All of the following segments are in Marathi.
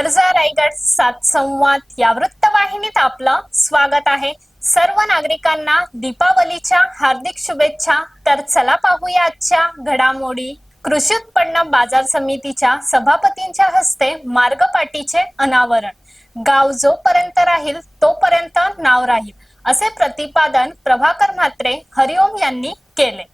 गरजा रायगड सात संवाद या वृत्तवाहिनीत आपलं स्वागत आहे. सर्व नागरिकांना दीपावलीच्या हार्दिक शुभेच्छा. तर चला पाहूया आजच्या घडामोडी. कृषी उत्पन्न बाजार समितीच्या सभापतींच्या हस्ते मार्गपाटीचे अनावरण. गाव जोपर्यंत राहील तोपर्यंत नाव राहील असे प्रतिपादन प्रभाकर म्हात्रे हरिओम यांनी केले.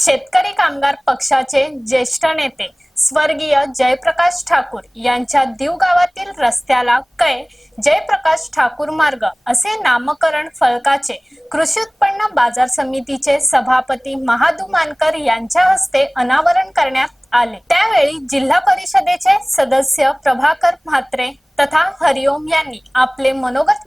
शेतकरी कामगार पक्षाचे ज्येष्ठ नेते स्वर्गीय जयप्रकाश ठाकूर यांच्या दीव गावातील रस्त्याला कै जयप्रकाश ठाकूर मार्ग असे नामकरण फलकाचे कृषी उत्पन्न बाजार समितीचे सभापती महादू मानकर यांच्या हस्ते अनावरण करण्यात आले. त्यावेळी जिल्हा परिषदेचे सदस्य प्रभाकर म्हात्रे तथा हरिओम यांनी आपले मनोगत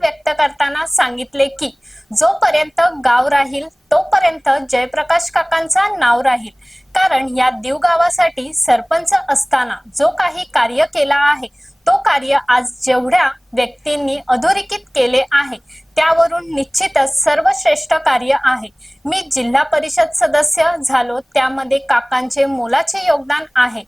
व्यक्त करताना सांगितले की जोपर्यंत गाव राहील तोपर्यंत जयप्रकाश काकांचा नाव राहील. कारण या दीव गावासाठी सरपंच असताना जो काही कार्य केला आहे तो कार्य आज जेवढ्या व्यक्तींनी अधोरेखित केले आहे त्यावरून निश्चितच सर्वश्रेष्ठ कार्य आहे. मी जिल्हा परिषद सदस्य झालो त्यामध्ये काकांचे मोलाचे योगदान आहे.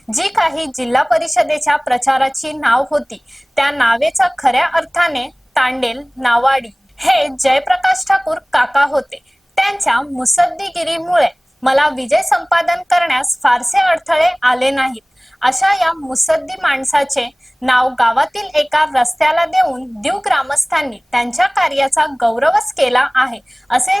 जी काही जिल्हा परिषदेच्या प्रचाराची नाव होती त्या नावेचा खऱ्या अर्थाने तांडेल नावाडी हे जयप्रकाश ठाकूर काका होते. त्यांच्या मुसद्दीगिरीमुळे मला विजय संपादन करण्यास फारसे अडथळे आले नाहीत. अशा या मुसद्दी माणसाचे नाव गावातील एका रस्त्याला देऊन दीव ग्रामस्थांनी त्यांच्या कार्याचा गौरवच केला आहे असे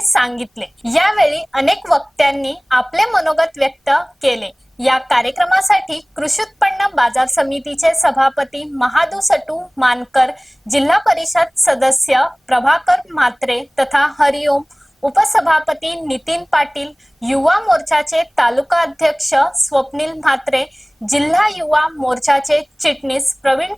सांगितले. यावेळी अनेक वक्त्यांनी आपले मनोगत व्यक्त केले. या कार्यक्रमासाठी कृषी उत्पन्न बाजार समितीचे सभापती महादू सटू मानकर जिल्हा परिषद सदस्य प्रभाकर म्हात्रे तथा हरिओम उपसभापती नितीन पाटील युवा मोर्चाचे तालुका अध्यक्ष स्वप्नील म्हात्रे जिल्हा युवा मोर्चाचे चिटणीस प्रवीण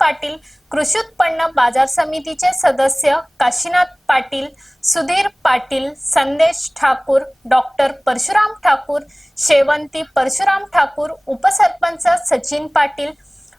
पाटील कृषी उत्पन्न बाजार समितीचे सदस्य काशीनाथ पाटील सुधीर पाटील संदेश ठाकूर डॉक्टर परशुराम ठाकूर शेवंती परशुराम ठाकूर उपसरपंच सचिन पाटील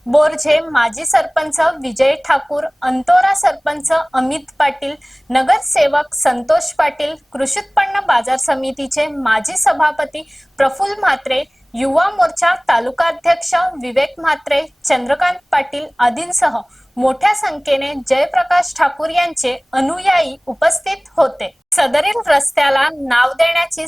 बोरझे माजी सरपंच विजय ठाकूर अंतोरा सरपंच अमित पाटील नगरसेवक संतोष पाटील कृषी उत्पन्न बाजार समितीचे माजी सभापती प्रफुल्ल म्हात्रे युवा मोर्चा तालुका अध्यक्ष विवेक म्हात्रे चंद्रकांत पाटील आदींसह मोठ्या संख्येने जयप्रकाश ठाकूर यांचे अनुयायी उपस्थित होते. सदरील रस्त्याला नाव देण्याची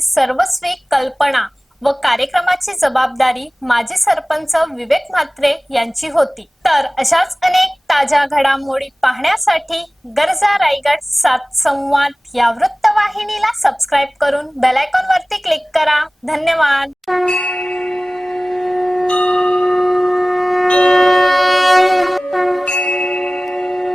सर्वस्वी कल्पना व कार्यक्रमाची जबाबदारी माजी सरपंच विवेक म्हात्रे यांची होती. तर अशाच अनेक ताज्या घडामोडी पाहण्यासाठी गरजा रायगड सात संवाद या वृत्तवाहिनीला सबस्क्राईब करून बेलायकॉन वरती क्लिक करा. धन्यवाद.